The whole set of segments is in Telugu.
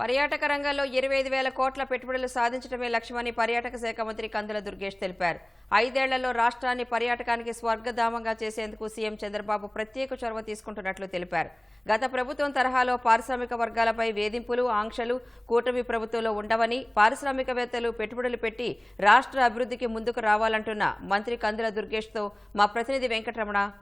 పర్యాటక రంగంలో ఇరవై ఐదు వేల కోట్ల పెట్టుబడులు సాధించడమే లక్ష్యమని పర్యాటక శాఖ మంత్రి కందుల దుర్గేష్ తెలిపారు. ఐదేళ్ళలో రాష్ట్రాన్ని పర్యాటకానికి స్వర్గధామంగా చేసేందుకు సీఎం చంద్రబాబు ప్రత్యేక చొరవ తీసుకుంటున్నట్లు తెలిపారు. గత ప్రభుత్వం తరహాలో పారిశ్రామిక వర్గాలపై వేధింపులు ఆంక్షలు కూటమి ప్రభుత్వంలో ఉండవని పారిశ్రామికవేత్తలు పెట్టుబడులు పెట్టి రాష్ట్ర అభివృద్ధికి ముందుకు రావాలంటున్న మంత్రి కందుల దుర్గేష్తో మా ప్రతినిధి వెంకటరమణ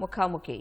ముఖాముఖి.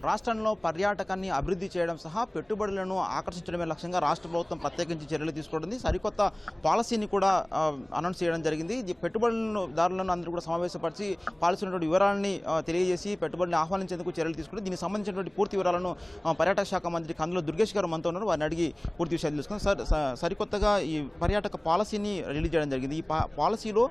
రాష్ట్రంలో పర్యాటకాన్ని అభివృద్ధి చేయడం సహా పెట్టుబడులను ఆకర్షించడమే లక్ష్యంగా రాష్ట్ర ప్రభుత్వం ప్రత్యేకించి చర్యలు తీసుకుంటుంది సరికొత్త పాలసీని కూడా అనౌన్స్ చేయడం జరిగింది. పెట్టుబడులను దారులను అందరూ కూడా సమావేశపరిచి పాలసీ ఉన్నటువంటి వివరాలని తెలియజేసి పెట్టుబడులను ఆహ్వానించేందుకు చర్యలు తీసుకుంటుంది దీనికి సంబంధించినటువంటి పూర్తి వివరాలను పర్యాటక శాఖ మంత్రి కందుల దుర్గేష్ గారు మనతో ఉన్నారు. వారిని అడిగి పూర్తి విషయాలు తెలుసుకున్నాం సార్ సరికొత్తగా ఈ పర్యాటక పాలసీని రిలీజ్ చేయడం జరిగింది. ఈ పా- పాలసీలో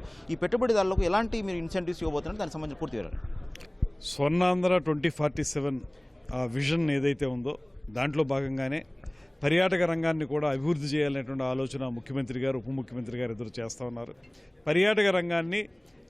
ఈ పెట్టుబడిదారులకు ఎలాంటి మీరు ఇన్సెంటివ్స్ ఇవ్వబోతున్నారు? దానికి సంబంధించిన పూర్తి వివరాలు. Swarnandhra twenty forty seven vision ఏదైతే ఉందో దాంట్లో భాగంగానే పర్యాటక రంగాన్ని కూడా అభివృద్ధి చేయాలనేటువంటి ఆలోచన ముఖ్యమంత్రి గారు ఉప ముఖ్యమంత్రి గారు ఎదురు చేస్తూ ఉన్నారు. పర్యాటక రంగాన్ని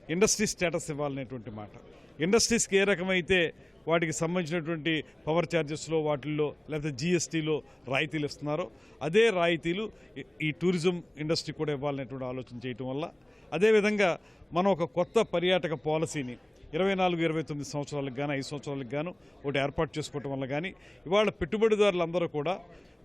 ఇండస్ట్రీ స్టేటస్ ఇవ్వాలనేటువంటి మాట. ఇండస్ట్రీస్కి ఏ రకమైతే వాటికి సంబంధించినటువంటి పవర్ ఛార్జెస్లో వాటిల్లో లేకపోతే జిఎస్టీలో రాయితీలు ఇస్తున్నారో అదే రాయితీలు ఈ- ఈ టూరిజం ఇండస్ట్రీ కూడా ఇవ్వాలనేటువంటి ఆలోచన చేయటం వల్ల అదేవిధంగా మనం ఒక కొత్త పర్యాటక పాలసీని ఇరవై నాలుగు ఇరవై తొమ్మిది సంవత్సరాలకు గాను ఐదు సంవత్సరాలకు గాను ఒకటి ఏర్పాటు చేసుకోవటం వల్ల కానీ ఇవాళ పెట్టుబడిదారులందరూ కూడా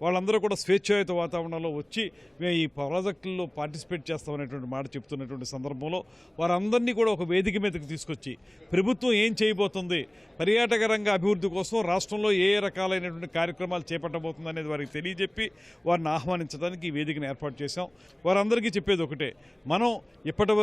వాళ్ళందరూ కూడా స్వేచ్ఛాయుత వాతావరణంలో వచ్చి మేము ఈ ప్రాజెక్టుల్లో పార్టిసిపేట్ చేస్తామనేటువంటి మాట చెప్తున్నటువంటి సందర్భంలో వారందరినీ కూడా ఒక వేదిక మీదకి తీసుకొచ్చి ప్రభుత్వం ఏం చేయబోతుంది? పర్యాటక రంగ అభివృద్ధి కోసం రాష్ట్రంలో ఏ రకాలైనటువంటి కార్యక్రమాలు చేపట్టబోతుంది అనేది వారికి తెలియజెప్పి వారిని ఆహ్వానించడానికి ఈ వేదికను ఏర్పాటు చేశాం. వారందరికీ చెప్పేది ఒకటే మనం ఇప్పటి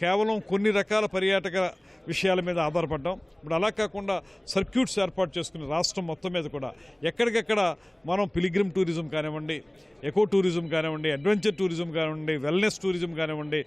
కేవలం కొన్ని రకాల పర్యాటక విషయాల మీద ఆధారపడ్డాం. ఇప్పుడు అలా కాకుండా సర్క్యూట్స్ ఏర్పాటు చేసుకుని రాష్ట్రం మొత్తం మీద కూడా ఎక్కడికెక్కడ మనం పిలిగ్రిమ్ టూరిజం కానివ్వండి ఎకో టూరిజం కానివ్వండి అడ్వెంచర్ టూరిజం కానివ్వండి వెల్నెస్ టూరిజం కానివ్వండి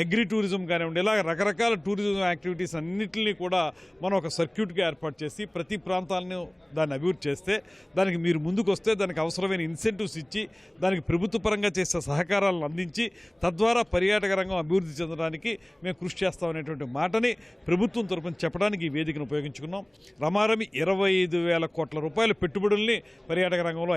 అగ్రి టూరిజం కానివ్వండి ఇలా రకరకాల టూరిజం యాక్టివిటీస్ అన్నింటినీ కూడా మనం ఒక సర్క్యూట్గా ఏర్పాటు చేసి ప్రతి ప్రాంతాలను దాన్ని అభివృద్ధి చేస్తే దానికి మీరు ముందుకు వస్తే దానికి అవసరమైన ఇన్సెంటివ్స్ ఇచ్చి దానికి ప్రభుత్వ పరంగా చేసే సహకారాలను అందించి తద్వారా పర్యాటక రంగం అభివృద్ధి చెందడానికి మేము కృషి చేస్తామనేటువంటి మాటని ప్రభుత్వం తరపున చెప్పడానికి ఈ వేదికను ఉపయోగించుకున్నాం. రమారమి ఇరవై ఐదు వేల కోట్ల రూపాయల పెట్టుబడుల్ని పర్యాటక రంగంలో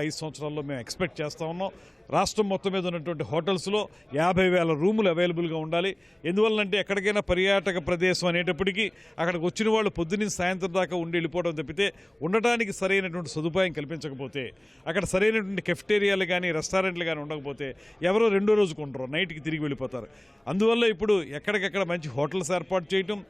ఐదు సంవత్సరాల్లో మేము ఎక్స్పెక్ట్ చేస్తా ఉన్నాం. రాష్ట్రం మొత్తం మీద ఉన్నటువంటి హోటల్స్లో యాభై వేల రూములు అవైలబుల్గా ఉండాలి. ఎందువల్లంటే ఎక్కడికైనా పర్యాటక ప్రదేశం అనేటప్పటికీ అక్కడికి వచ్చిన వాళ్ళు పొద్దున్నే సాయంత్రం దాకా ఉండి వెళ్ళిపోవడం తప్పితే ఉండటానికి సరైనటువంటి సదుపాయం కల్పించకపోతే అక్కడ సరైనటువంటి కెఫ్టేరియాలు కానీ రెస్టారెంట్లు కానీ ఉండకపోతే ఎవరో రెండో రోజుకు ఉండరు నైట్కి తిరిగి వెళ్ళిపోతారు. అందువల్ల ఇప్పుడు ఎక్కడికెక్కడ మంచి హోటల్స్ ఏర్పాటు చేయటం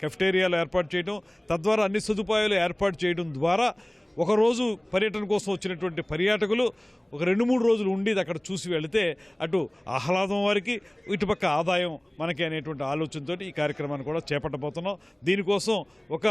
కెఫ్టేరియాలు ఏర్పాటు చేయటం తద్వారా అన్ని సదుపాయాలు ఏర్పాటు చేయడం ద్వారా ఒకరోజు పర్యటన కోసం వచ్చినటువంటి పర్యాటకులు ఒక రెండు మూడు రోజులు ఉండి అక్కడ చూసి వెళితే అటు ఆహ్లాదం వారికి ఇటుపక్క ఆదాయం మనకి అనేటువంటి ఆలోచనతో ఈ కార్యక్రమాన్ని కూడా చేపట్టబోతున్నాం. దీనికోసం ఒక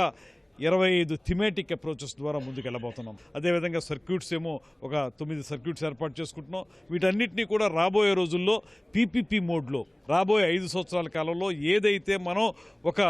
ఇరవై ఐదు థిమేటిక్ అప్రోచెస్ ద్వారా ముందుకు వెళ్ళబోతున్నాం అదేవిధంగా సర్క్యూట్స్ ఏమో ఒక తొమ్మిది సర్క్యూట్స్ ఏర్పాటు చేసుకుంటున్నాం. వీటన్నిటినీ కూడా రాబోయే రోజుల్లో పీపీపీ మోడ్లో రాబోయే ఐదు సంవత్సరాల కాలంలో ఏదైతే మనం ఒక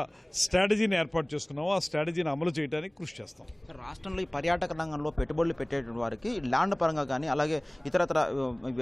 స్ట్రాటజీని ఏర్పాటు చేసుకున్నామో ఆ స్ట్రాటజీని అమలు చేయడానికి కృషి చేస్తాం. రాష్ట్రంలో ఈ పర్యాటక రంగంలో పెట్టుబడులు పెట్టేటువంటి వారికి ల్యాండ్ పరంగా కానీ అలాగే ఇతరత్ర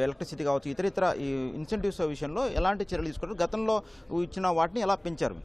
ఎలక్ట్రిసిటీ కావచ్చు ఇతర ఇతర ఈ ఇన్సెంటివ్స్ విషయంలో ఎలాంటి చర్యలు తీసుకుంటారు? గతంలో ఇచ్చిన వాటిని ఎలా పెంచారు?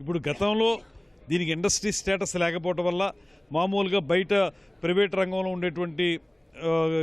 ఇప్పుడు గతంలో దీనికి ఇండస్ట్రీ స్టేటస్ లేకపోవటం వల్ల మామూలుగా బయట ప్రైవేట్ రంగంలో ఉండేటువంటి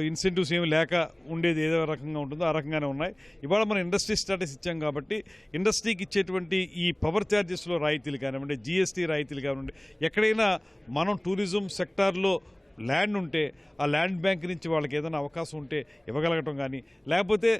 ఇన్సెంటివ్స్ ఏమి లేక ఉండేది ఏదో రకంగా ఉంటుందో ఆ రకంగానే ఉన్నాయి. ఇవాళ మనం ఇండస్ట్రీ స్టేటస్ ఇచ్చాం కాబట్టి ఇండస్ట్రీకి ఇచ్చేటువంటి ఈ పవర్ ఛార్జెస్లో రాయితీలు కానివ్వండి జిఎస్టీ రాయితీలు కానివ్వండి ఎక్కడైనా మనం టూరిజం సెక్టార్లో ల్యాండ్ ఉంటే ఆ ల్యాండ్ బ్యాంక్ నుంచి వాళ్ళకి ఏదైనా అవకాశం ఉంటే ఇవ్వగలగటం కానీ లేకపోతే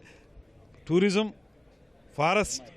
టూరిజం ఫారెస్ట్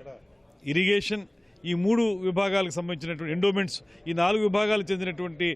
ఇరిగేషన్ ఈ మూడు విభాగాలకు సంబంధించినటువంటి ఎండోమెంట్స్ ఈ నాలుగు విభాగాలకు చెందినటువంటి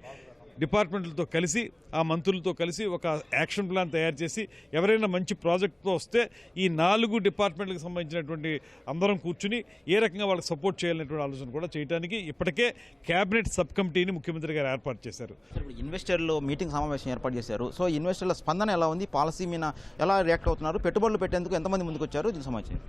డిపార్ట్మెంట్లతో కలిసి ఆ మంత్రులతో కలిసి ఒక యాక్షన్ ప్లాన్ తయారు చేసి ఎవరైనా మంచి ప్రాజెక్ట్తో వస్తే ఈ నాలుగు డిపార్ట్మెంట్లకు సంబంధించినటువంటి అందరం కూర్చుని ఏ రకంగా వాళ్ళకి సపోర్ట్ చేయాలనేటువంటి ఆలోచన కూడా చేయడానికి ఇప్పటికే కేబినెట్ సబ్ కమిటీని ముఖ్యమంత్రి గారు ఏర్పాటు చేశారు. ఇన్వెస్టర్లు మీటింగ్ సమావేశం ఏర్పాటు చేశారు. సో ఇన్వెస్టర్ల స్పందన ఎలా ఉంది? పాలసీ మీద ఎలా రియాక్ట్ అవుతున్నారు? పెట్టుబడులు పెట్టేందుకు ఎంతమంది ముందుకు వచ్చారు దీనికి సమాచారం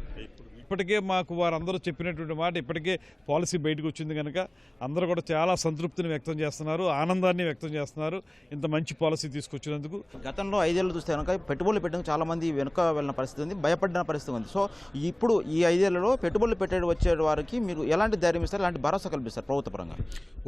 ఇప్పటికే మాకు వారందరూ చెప్పినటువంటి మాట ఇప్పటికే పాలసీ బయటకు వచ్చింది కనుక అందరూ కూడా చాలా సంతృప్తిని వ్యక్తం చేస్తున్నారు ఆనందాన్ని వ్యక్తం చేస్తున్నారు ఇంత మంచి పాలసీ తీసుకొచ్చినందుకు. గతంలో ఐదేళ్ళు చూస్తే కనుక పెట్టుబడులు పెట్టడానికి చాలా మంది వెనుక వెళ్ళిన పరిస్థితి ఉంది భయపడిన పరిస్థితి ఉంది. సో ఇప్పుడు ఈ ఐదేళ్ళలో పెట్టుబడులు పెట్టే వచ్చే వారికి మీరు ఎలాంటి ధైర్యం ఇస్తారు ఎలాంటి భరోసా కల్పిస్తారు ప్రభుత్వ పరంగా?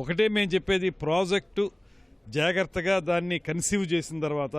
ఒకటే మేము చెప్పేది ప్రాజెక్టు జాగ్రత్తగా దాన్ని కన్సీవ్ చేసిన తర్వాత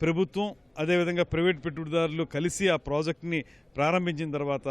ప్రభుత్వం అదేవిధంగా ప్రైవేట్ పెట్టుబడిదారులు కలిసి ఆ ప్రాజెక్ట్ని ప్రారంభించిన తర్వాత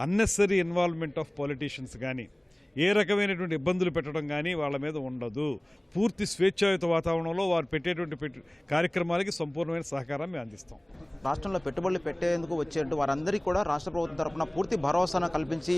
అన్నెసరీ ఇన్వాల్వ్మెంట్ ఆఫ్ పాలిటీషియన్స్ కానీ ఏ రకమైనటువంటి ఇబ్బందులు పెట్టడం కానీ వాళ్ళ మీద ఉండదు. పూర్తి స్వేచ్ఛాయుత వాతావరణంలో వారు పెట్టేటువంటి కార్యక్రమాలకి సంపూర్ణమైన సహకారం మేము అందిస్తాం. రాష్ట్రంలో పెట్టుబడులు పెట్టేందుకు వచ్చేట్టు వారందరికీ కూడా రాష్ట్ర ప్రభుత్వం తరపున పూర్తి భరోసాను కల్పించి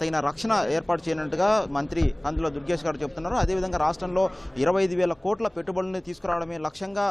తగిన రక్షణ ఏర్పాటు చేయనట్టుగా మంత్రి కందుల దుర్గేష్ గారు చెబుతున్నారు అదేవిధంగా రాష్ట్రంలో ఇరవై ఐదు వేల కోట్ల పెట్టుబడులను తీసుకురావడమే లక్ష్యంగా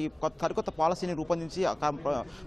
ఈ కొత్త సరికొత్త పాలసీని రూపొందించి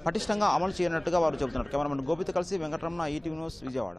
పటిష్టంగా అమలు చేయనట్టుగా వారు చెబుతున్నారు. కెమెరామెన్ గోపిత కలిసి వెంకటరమణ ఈటీవీ న్యూస్ విజయవాడ.